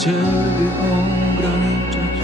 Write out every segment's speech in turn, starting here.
Ciebie ograniczać.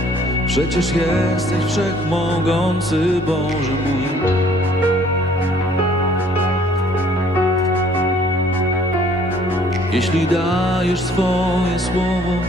Przecież jesteś wszechmogący Boże mój. Jeśli dajesz swoje słowo,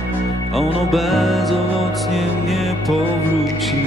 ono bezowocnie nie powróci.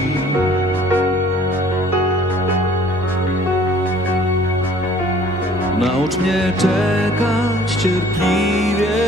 Naucz mnie czekać cierpliwie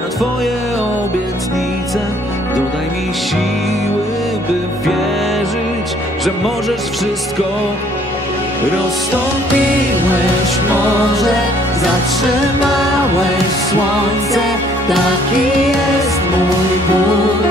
na Twoje obietnice. Dodaj mi siły, by wierzyć, że możesz wszystko. Rozstąpiłeś morze, zatrzymałeś słońce. Taki jest mój Bóg,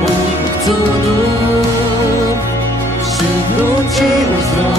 mój Bóg cudów. Przywróciłeś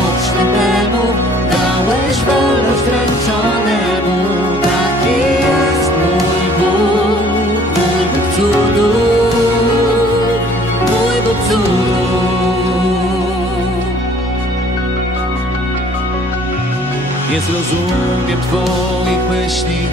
Nie zrozumiem Twoich myśli,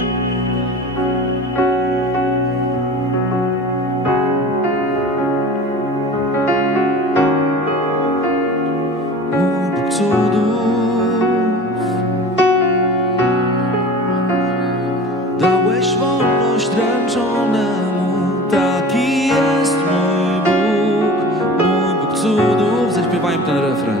Taki jest mój Bóg. Mój Bóg cudów Zaśpiewajmy ten refren.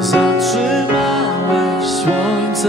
Zatrzymałeś słońce.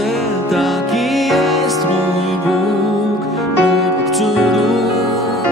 Taki jest mój Bóg. Mój Bóg cudów.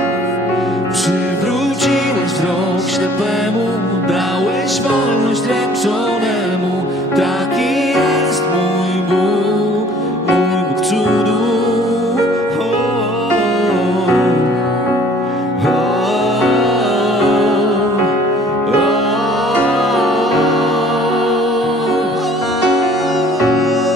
Przywróciłeś wzrok ślepemu, dałeś wolność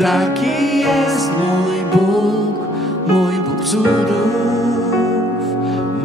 taki jest mój Bóg, mój Bóg cudów,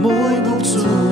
mój Bóg cudów.